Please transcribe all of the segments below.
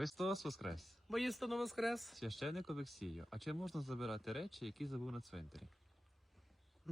Христос Воскрес! Воістину воскрес. Священник Олексію, а чи можна забирати речі, які забув на цвинтарі?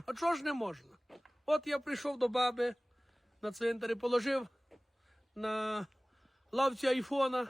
А чого ж не можна? От я прийшов до баби на цвинтарі, положив на лавці айфона,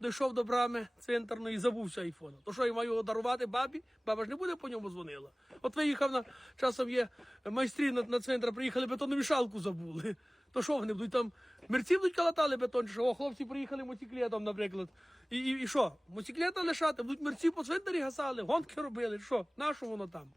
дійшов до брами цвинтарної і забувся айфона. То що я маю його дарувати бабі? Баба ж не буде по ньому дзвонила. От виїхав на часом є майстрі на, на цвинтар, приїхали бетономішалку забули. То що вони будуть там мерці будуть калатали бетон, що хлопці приїхали мотоциклетом, наприклад. І, і, і що? Мотоциклета лишати, будуть мерці по цвинтарі гасали, гонки робили. Що? Нащо воно там?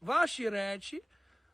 Ваші речі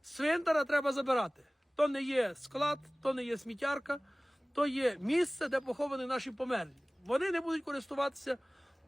з цвинтара треба забирати. То не є склад, то не є сміттярка, то є місце, де поховані наші померлі. Вони не будуть користуватися,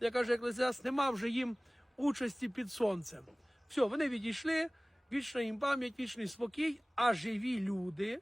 як каже Еклезіаст, нема вже їм участі під сонцем. Все, вони відійшли, вічна їм пам'ять, вічний спокій, а живі люди.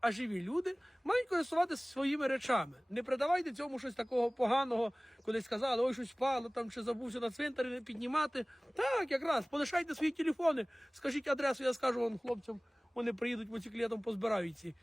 А живі люди мають користуватися своїми речами. Не придавайте цьому щось такого поганого, коли сказали, ой, щось впало там чи забувся на цвинтарі не піднімати. Так, якраз полишайте свої телефони, скажіть адресу, я скажу вам хлопцям, вони приїдуть мотоциклетом, позбирають ці,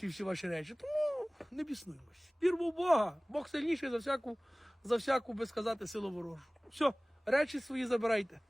ці всі ваші речі. Тому не біснуємось. Вірмо в Бога. Бог сильніший за всяку, за всяку, би сказати, силу ворожу. Все, речі свої забирайте.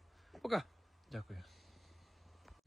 Пока. Дякую.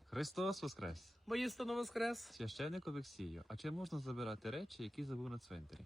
Христос Воскрес! Воістину воскрес. Священник Олексію, а чи можна забирати речі, які забув на цвинтарі?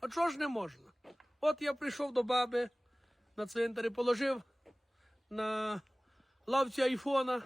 А чого ж не можна? От я прийшов до баби на цвинтарі, положив на лавці айфона,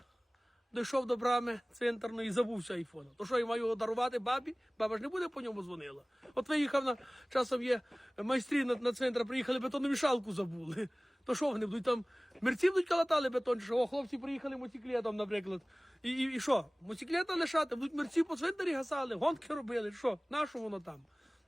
дійшов до брами цвинтарної і забувся айфона. То що я маю його дарувати бабі? Баба ж не буде по ньому дзвонила. От виїхав на часом є майстрі на, на цвинтар, приїхали бетономішалку забули. То що вони будуть там мерці будуть калатали бетон, що О, хлопці приїхали мотоциклетом, наприклад. І, і, і що? Мотоциклета лишати, будуть мерці по цвинтарі гасали, гонки робили. Що? Нащо воно там?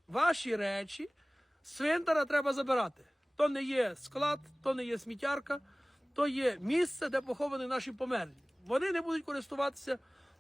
Ваші речі з цвинтара треба забирати. То не є склад, то не є сміттярка, то є місце, де поховані наші померлі. Вони не будуть користуватися,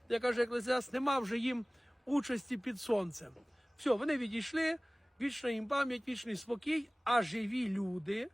як каже Еклезіаст, нема вже їм участі під сонцем. Все, вони відійшли, вічна їм пам'ять, вічний спокій, а живі люди.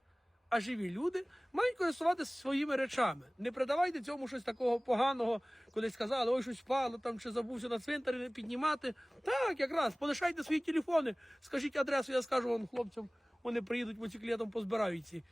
А живі люди мають користуватися своїми речами. Не придавайте цьому щось такого поганого, коли сказали, ой, щось впало там чи забувся на цвинтарі не піднімати. Так, якраз полишайте свої телефони, скажіть адресу, я скажу вам хлопцям, вони приїдуть мотоциклетом, позбирають ці,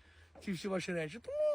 ці всі ваші речі. Тому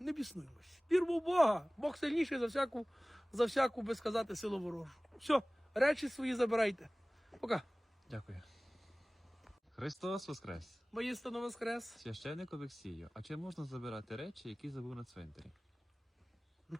не біснуємось. Вірмо в Бога. Бог сильніший за всяку, за всяку, би сказати, силу ворожу. Все, речі свої забирайте. Пока. Дякую. Христос Воскрес! Воістину воскрес. Священник Олексію, а чи можна забирати речі, які забув на цвинтарі?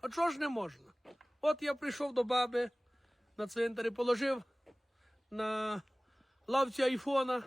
А чого ж не можна? От я прийшов до баби на цвинтарі, положив на лавці айфона,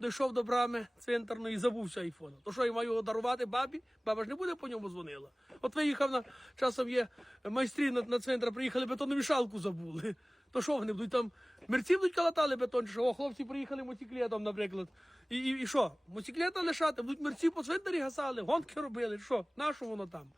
дійшов до брами цвинтарної і забувся айфона. То що я маю його дарувати бабі? Баба ж не буде по ньому дзвонила. От виїхав на часом є майстрі на, на цвинтар, приїхали бетономішалку забули. То що вони будуть там мерці будуть калатали бетон, чи що О, хлопці приїхали мотоциклетом, наприклад. І, і, і що? Мотоциклета лишати, будуть мерці по цвинтарі гасали, гонки робили. Що? Нащо воно там?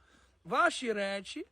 Ваші речі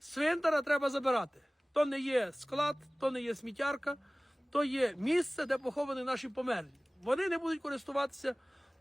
з цвинтара треба забирати. То не є склад, то не є сміттярка, то є місце, де поховані наші померлі. Вони не будуть користуватися,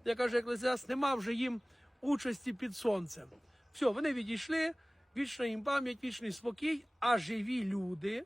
як каже Еклезіаст, нема вже їм участі під сонцем. Все, вони відійшли, вічна їм пам'ять, вічний спокій, а живі люди.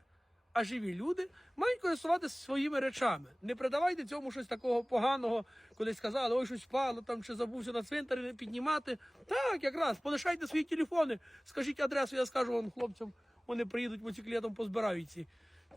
А живі люди мають користуватися своїми речами. Не придавайте цьому щось такого поганого, коли сказали, ой, щось впало там чи забувся на цвинтарі не піднімати. Так, якраз полишайте свої телефони, скажіть адресу, я скажу вам хлопцям, вони приїдуть мотоциклетом, позбирають ці,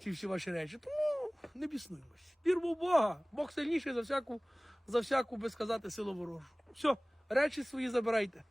ці всі ваші речі. Тому не біснуємось. Вірмо в Бога. Бог сильніший за всяку, за всяку, би сказати, силу ворожу. Все, речі свої забирайте.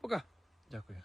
Пока. Дякую.